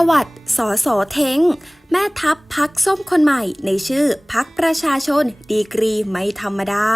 ประวัติสอสอเทงแม่ทัพพักส้มคนใหม่ในชื่อพักประชาชนดีกรีไม่ธรรมดา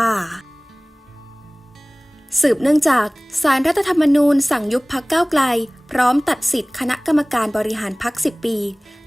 สืบเนื่องจากสารรัฐธรรมนูญสั่งยุบพักก้าวไกล พร้อมตัดสิทธิ์คณะกรรมการบริหารพัก 10 ปี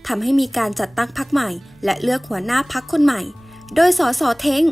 ทำให้มีการจัดตั้งพักใหม่ และเลือกหัวหน้าพักคนใหม่ โดยสอสอเทง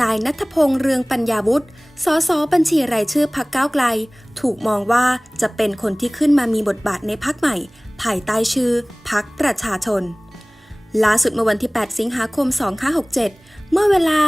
นายนัทพงษ์เรืองปัญญาวุฒิ สสบัญชีรายชื่อพักก้าวไกล ถูกมองว่าจะเป็นคนที่ขึ้นมามีบทบาทในพักใหม่ ภายใต้ชื่อพักประชาชน ล่าสุดเมื่อวันที่ 8 สิงหาคม 2567 เมื่อเวลา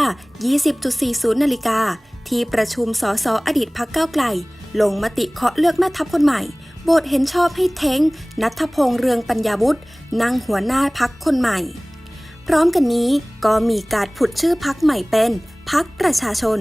20.40 นาฬิกา ที่ประชุมสสอดีตพักก้าวไกล ลงมติเคาะเลือกแม่ทัพคนใหม่โบทเห็นชอบให้เท้งนัทพงษ์เรืองปัญญาวุฒินั่งหัวหน้าพักคนใหม่ ร้อมกันนี้ก็มีการผุดชื่อพักใหม่เป็นพักประชาชน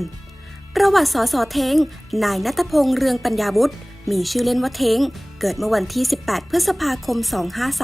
ประวัติสสเทงนายนัทพงษ์เรืองปัญญาวุฒิมีชื่อเล่นว่าเทงเกิดเมื่อวันที่ 18 พฤษภาคม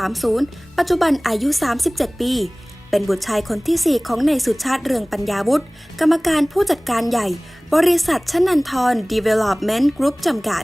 2530 ปัจจุบันอายุ 37 ปี เป็นบุตรชายคนที่ 4 ของนายสุชาติเรืองปัญญาวุฒิกรรมการผู้จัดการใหญ่ บริษัทชนันทร Development Group จำกัด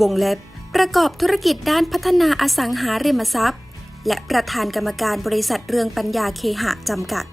วงเล็บ ประกอบธุรกิจด้านพัฒนาอสังหาริมทรัพย์ และประธานกรรมการบริษัทเรืองปัญญาเคหะจำกัด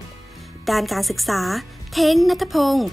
ด้านการศึกษา เท้งนัทพงศ์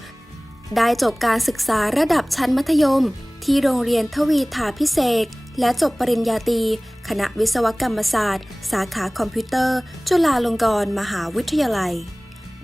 ได้จบการศึกษาระดับชั้นมัธยม ที่โรงเรียนทวีทาพิเศษและจบปริญญาตรีคณะวิศวกรรมศาสตร์ สาขาคอมพิวเตอร์ จุฬาลงกรณ์มหาวิทยาลัย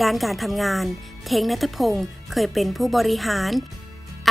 ด้านการทำงาน เท้งนัทพงศ์เคยเป็นผู้บริหาร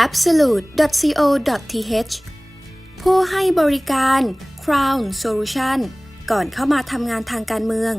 absolute.co.th ผู้ให้บริการ Crown Solution ก่อนเข้ามาทำงานทางการเมือง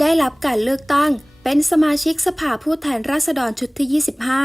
ได้รับการเลือกตั้งเป็นสมาชิกสภาผู้แทนราษฎรชุดที่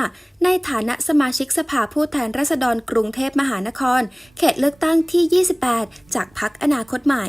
25 ในฐานะสมาชิกสภาผู้แทนราษฎรกรุงเทพมหานคร เขตเลือกตั้งที่ 28 จากพักอนาคตใหม่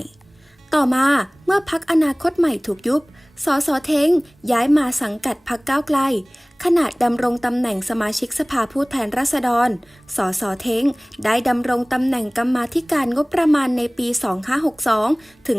ต่อมาเมื่อพักอนาคตใหม่ถูกยุบ สสเทงย้ายมาสังกัดพักก้าวไกล ขณะดำรงตำแหน่งสมาชิกสภาผู้แทนราษฎร สสเทงได้ดำรงตำแหน่งกรรมาธิการงบประมาณในปี 2562 ถึง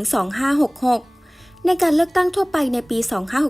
2566 ในการเลือกตั้งทั่วไปในปี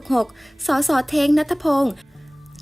2566 สสเทงนัทพงศ์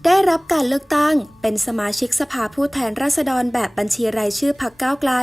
ได้รับการเลือกตั้งเป็นสมาชิกสภาผู้แทนราษฎรแบบบัญชีรายชื่อพักก้าวไกล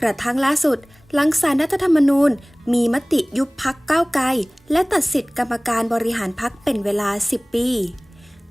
กระทั่งล่าสุด หลังสารรัฐธรรมนูญ มีมติยุบพักก้าวไกล และตัดสิทธิ์กรรมการบริหารพักเป็นเวลา 10 ปี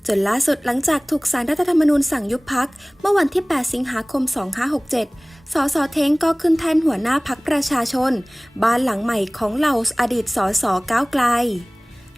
จนล่าสุดหลังจากถูกสารรัฐธรรมนูญสั่งยุบพัก เมื่อวันที่ 8 สิงหาคม 2567 สสเทงก็ขึ้นแทนหัวหน้าพักประชาชน บ้านหลังใหม่ของเหล่าอดีตสสก้าวไกล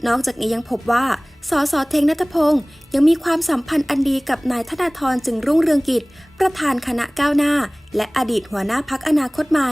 นอกจากนี้ยังพบว่า สสเทงนัทพงศ์ยังมีความสัมพันธ์อันดีกับนายธนาธรจึงรุ่งเรืองกิจ ประธานคณะก้าวหน้า และอดีตหัวหน้าพักอนาคตใหม่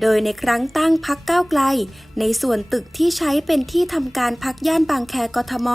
โดยในครั้งตั้งพักก้าวไกล ในส่วนตึกที่ใช้เป็นที่ทำการพักย่านบางแคกทม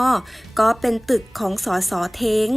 ก็เป็นตึกของสสเทง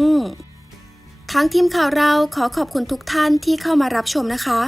ทางทีมข่าวเราขอขอบคุณทุกท่านที่เข้ามารับชมนะคะ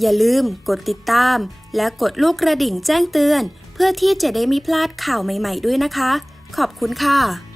อย่าลืมกดติดตาม และกดลูกกระดิ่งแจ้งเตือน เพื่อที่จะได้ไม่พลาดข่าวใหม่ ๆ ด้วยนะคะ ขอบคุณค่ะ